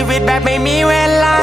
ชีวิตแบบไม่มีเวลา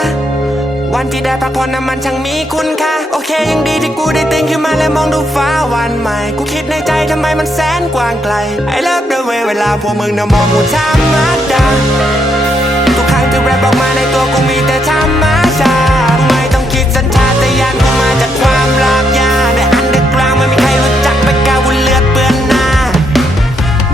วันที่ได้พักผ่อนนั้นมันช่างมีคุณค่าโอเคยังดีที่กูได้ตื่นขึ้นมาและมองดูฟ้าวันใหม่ กูคิดในใจทำไมมันแสนกว้างไกล I love the way เวลาพวกมึงน่ะมองกูธรรมดา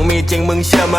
างขลังมีจริงมึงเชื่อไหม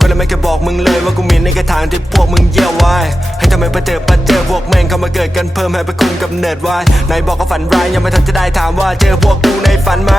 ก็เลยไม่เคยบอกมึงเลยว่ากูมีในกระถางที่พวกมึงเยี่ยวไว้ ให้ทำไมประเจอประเจอพวกแม่งเข้ามาเกิดกันเพิ่มให้ไปคุมกำเนิร์ดไว้ไหนบอกว่าฝันร้ายยังไม่ทันจะได้ถามว่าเจอพวกกูในฝันไหม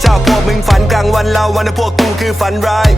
เจ้าพวกมึงฝันกลางวันเราวันนี้พวกกูคือฝันร้าย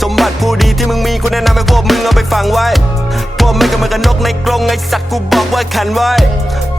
สมบัติผู้ดีที่มึงมีกูแนะนำให้พวกมึงเอาไปฝังไว้ พวกไม่งก็เหมือนกับนกในกรงไอสัตว์กูบอกว่าขันไว้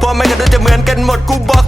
พวกไม่งก็ดูจะเหมือนกันหมดกูบอก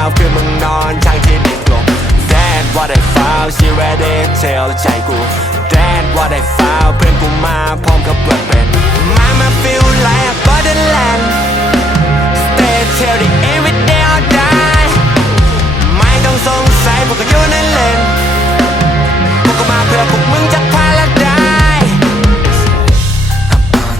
าวคือมึงนอนช่างที่ดินกลบ That what I found ชีวิตเดเทลใจกู That what I found เพื่อนกูมาพร้อมกับเปลือกเป็น Mama feel like a borderland stay till the end with day or die ไม่ต้องสงสัยพวกก็อยู่ใน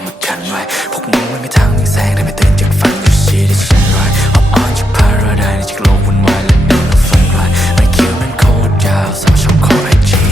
ออกมากันไว้ พวกมึงไม่มีทางมีแสงได้ไม่ตื่นจากฝันอยู่ชีที่ฉันไว้ออกออนจากพาราไดในจากโลกวุ่นวายและดินมาฝันไว้ไม่คิวมันโคตรยาวสามช่องคอไอจี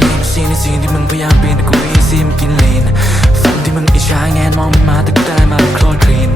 ลีนซีนในซีนที่มึงพยายามเปลี่ยนแต่กูอีซีมันกินลีนฝันที่มึงอิจฉาแงนมองมันมาแต่กูได้มาโคตรคลีน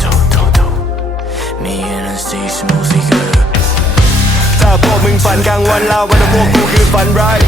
โถโถโถมีอันซีสมูสิเกอร์ถ้าพวกมึงฝันกลางวันเราวันพวกกูคือฝันร้าย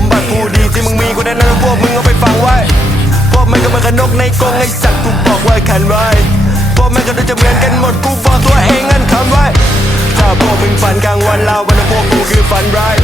มบัติผู้ดีที่มึงมีกูแนะนำให้พวกมึงเอาไปฝังไว้ พวกมันก็เหมือนกับนกในกรงไอสัตว์กูบอกว่าขันไว้ พวกมันก็ดูจะเหมือนกันหมดกูบอกตัวเองงั้นคำไว้ ถ้าพวกมึงฝันกลางวันเราวันพวกกูคือฝันร้าย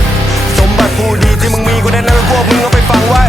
สมบัติผู้ดีที่มึงมีกูแนะนำให้พวกมึงเอาไปฝังไว้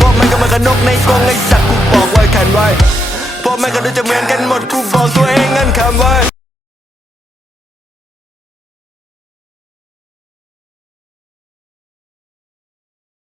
พวกมันก็เหมือนกับนกในกรงไอสัตว์กูบอกว่าขันไว้ พวกมันก็ดูจะเหมือนกันหมดกูบอกตัวเองงั้นคำไว้